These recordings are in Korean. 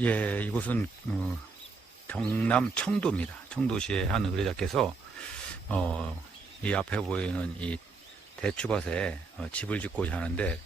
예, 이곳은 어, 경남 청도입니다. 청도시의 한 의뢰자께서 어, 이 앞에 보이는 이 대추밭에 어, 집을 짓고자 하는데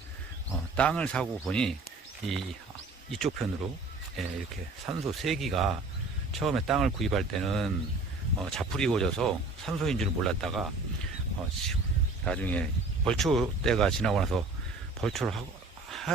어, 땅을 사고 보니 이 이쪽 편으로 예, 이렇게 산소 세기가 처음에 땅을 구입할 때는 어, 자풀이 이루어져서 산소인 줄 몰랐다가 어, 지- 나중에 벌초 때가 지나고 나서 벌초를 하고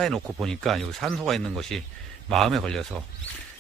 해 놓고 보니까 여기 산소가 있는 것이 마음에 걸려서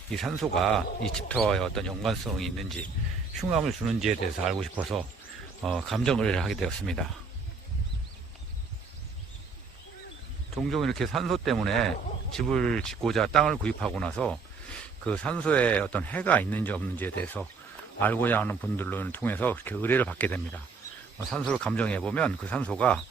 이 산소가 이 집터와의 어떤 연관성이 있는지 흉함을 주는지에 대해서 알고 싶어서 어, 감정 의뢰를 하게 되었습니다. 종종 이렇게 산소 때문에 집을 짓고자 땅을 구입하고 나서 그 산소에 어떤 해가 있는지 없는지에 대해서 알고자 하는 분들을 통해서 이렇게 의뢰를 받게 됩니다. 어, 산소를 감정해 보면 그 산소가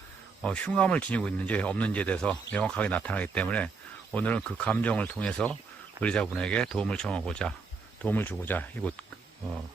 어, 흉함을 지니고 있는지 없는지에 대해서 명확하게 나타나기 때문에 오늘은 그 감정을 통해서 의뢰자분에게 도움을 청하고자 도움을 주고자 이곳 어,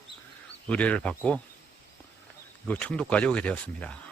의뢰를 받고 이곳 청도까지 오게 되었습니다.